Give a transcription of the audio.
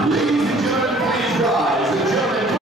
Hallelujah.